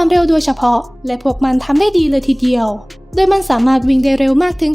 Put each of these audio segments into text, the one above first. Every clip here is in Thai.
ความเร็วโดยเฉพาะ และพวกมันทำได้ดีเลยทีเดียว โดยมันสามารถวิ่งได้เร็วมากถึง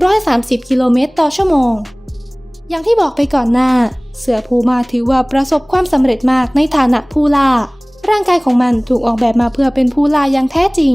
80-130 กิโลเมตรต่อชั่วโมง อย่างที่บอกไปก่อนหน้า เสือภูมาถือว่าประสบความสำเร็จมากในฐานะผู้ล่า ร่างกายของมันถูกออกแบบมาเพื่อเป็นผู้ล่าอย่างแท้จริง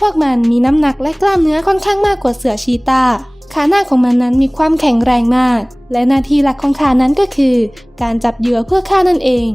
พวกมันมีน้ำหนักและกล้ามเนื้อค่อนข้างมากกว่าเสือชีตาขาหน้าของมันนั้นมีความแข็งแรงมาก และหน้าที่หลักของขานั้นก็คือ การจับเหยื่อเพื่อฆ่านั่นเอง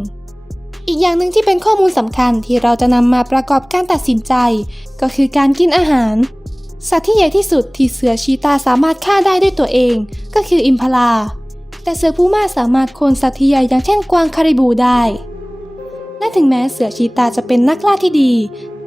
อีกอย่างหนึ่งที่เป็นข้อมูลสำคัญที่เราจะนำมาประกอบการตัดสินใจ ก็คือการกินอาหาร สัตว์ที่ใหญ่ที่สุดที่เสือชีตาสามารถฆ่าได้ด้วยตัวเอง ก็คืออิมพาลา แต่เสือพูม่าสามารถโค่นสัตว์ที่ใหญ่อย่างเช่นกวางคาริบูได้ และถึงแม้เสือชีตาจะเป็นนักล่าที่ดี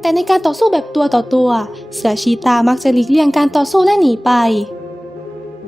แต่ในการต่อสู้แบบตัวต่อตัว เสือชีตามักจะหลีกเลี่ยงการต่อสู้และหนีไป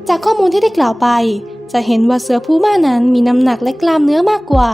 จากข้อมูลที่ได้กล่าวไปจะเห็นว่าเสือพูม่านั้นมีน้ำหนักและกล้ามเนื้อมากกว่า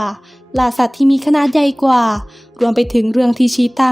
ล่าสัตว์ที่มีขนาดใหญ่กว่า รวมไปถึงเรื่องที่ชี้ตา